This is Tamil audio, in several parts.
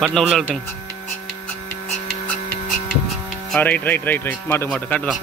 பட்டனை உள்ள அழுத்துங்க ஆ ரைட் ரைட் ரைட் ரைட் மாட்டு மாட்டு. கரெக்டு தான்.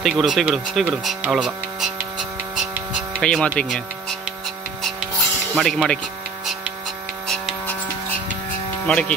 தூக்கி விடு தூக்கி விடு தூக்கி விடு. அவ்வளோதான் கையை மாற்றிங்க மடக்கி மடக்கி. மடக்கி.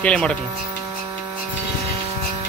கீழே மடக்குங்க.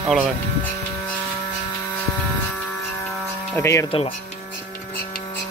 அவ்வளோதான் கையை எடுத்துடலாம்.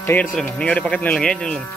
கை எடுத்துருங்க நீங்கள் அப்படியே பக்கத்தில் இல்லைங்க ஏஜ் இல்லைங்க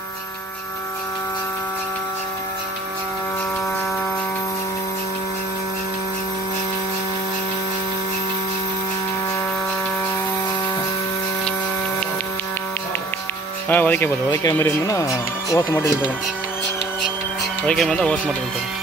ஆ உதைக்க போதும். உதைக்கிற மாதிரி இருந்ததுன்னா ஓசை மட்டும் இழுத்துக்கணும். உதைக்கிற மாதிரி இருந்தால் ஓசை மட்டும் இழுத்துக்கணும்.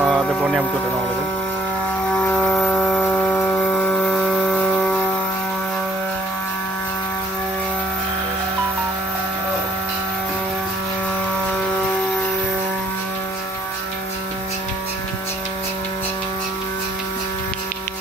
ஆ அதை பொண்ணை அமுச்சு விட்டுறோம் உங்களுக்கு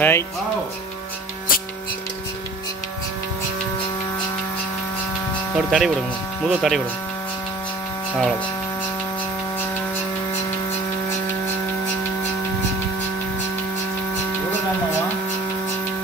ஹாய் ஒரு தடை விடுங்க முதுகு தடை விடுங்க அவ்வளோதான்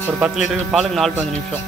ஒரு பத்து லிட்டருக்கு பாலுக்கு நாலு டு அஞ்சு நிமிஷம்.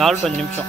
நாலு டு அஞ்சு நிமிஷம்.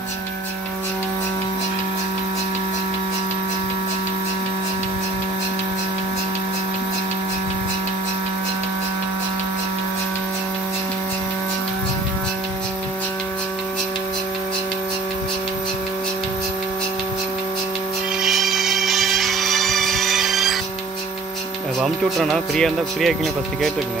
அமுச்சு விட்றேண்ணா ஃப்ரீயாக இருந்தால் ஃப்ரீயாக இருக்கீங்க ஃபஸ்ட்டு கேட்டுருங்க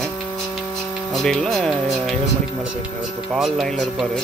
அப்படி இல்லைன்னா ஏழு மணிக்கு மேலே பேசுங்க அவர் இப்போ கால் லைனில் இருப்பார்.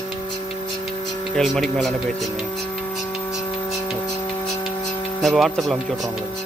ஏழு மணிக்கு மேலே பேசுங்க நான் இப்போ வாட்ஸ்அப்பில் அமுச்சு விட்றேன் உங்களுக்கு.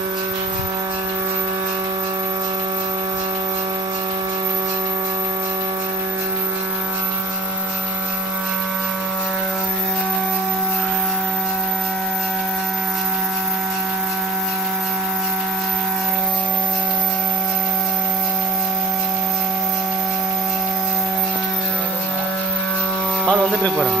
பால் வந்துட்டு பாருங்க.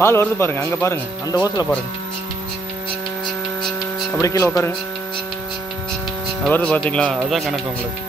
பால் வருது பாருங்க அங்கே பாருங்க அந்த ஓசில் பாருங்க. அப்படி கீழே உட்காருங்க. அது வருது பார்த்தீங்களா அதுதான் கணக்கு உங்களுக்கு.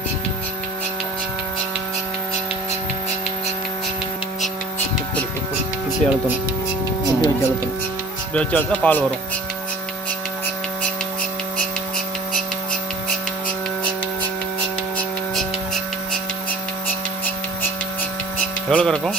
இப்படி இப்படி இப்படி அழுத்தணும். இப்படி வச்சு அழுத்தணும். இப்படி வச்சு அழுத்தா பால் வரும். எவ்வளோ கிடக்கும்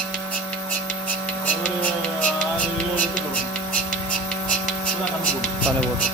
தண்ணி போட்டு.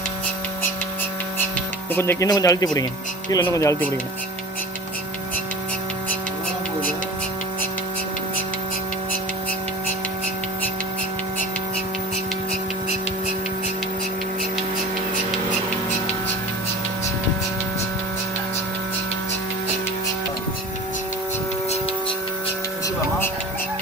இன்னும் கொஞ்சம் இன்னும் கொஞ்சம் அழுத்தி பிடிங்க. கீழே இன்னும் கொஞ்சம் அழுத்தி பிடிங்க.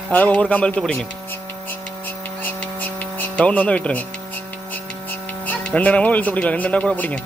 அதை ஒவ்வொரு கம்பு இழுத்து பிடிங்க. ரவுண்ட் வந்து விட்டுருங்க. ரெண்டு நேரமும் இழுத்து பிடிக்கலாம். ரெண்டு நேரம் கூட பிடிங்க.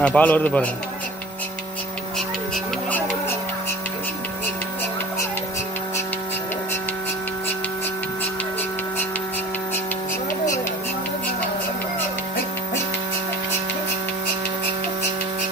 ஆ பால் வருது பாருங்கள்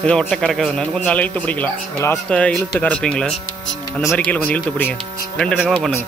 இதை ஒட்டை கறக்கிறதுனா கொஞ்சம் நல்லா இழுத்து பிடிக்கலாம். லாஸ்ட்டாக இழுத்து கறப்பீங்களே? அந்த மாதிரி கீழே கொஞ்சம் இழுத்து பிடிங்க. ரெண்டு நகமாக பண்ணுங்க.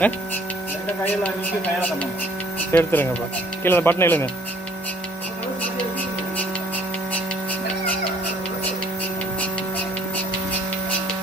ஆ? எடுத்துருங்கப்பா. கீழே அந்த பட்டனை இழுங்க.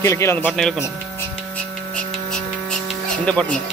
கீழே கீழே அந்த பட்டனை இழுக்கணும். இந்த பட்டன்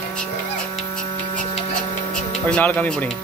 அப்படி நாலு காமி போடுங்க.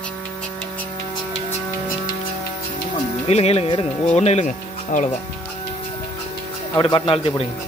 இல்லைங்க இல்லைங்க எடுங்க. ஒன்று இல்லைங்க அவ்வளோதான் அப்படி பட்டன் அழுத்தி போடுங்க.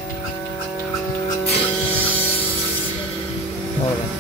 அவ்வளோதான்